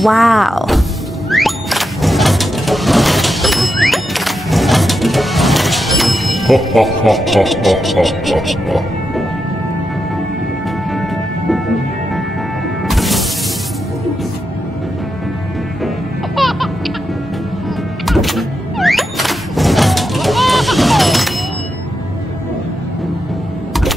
Wow.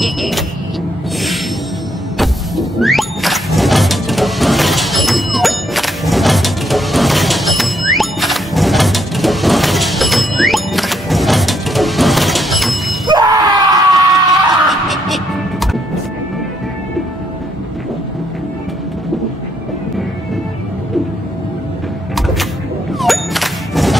yeah, yeah.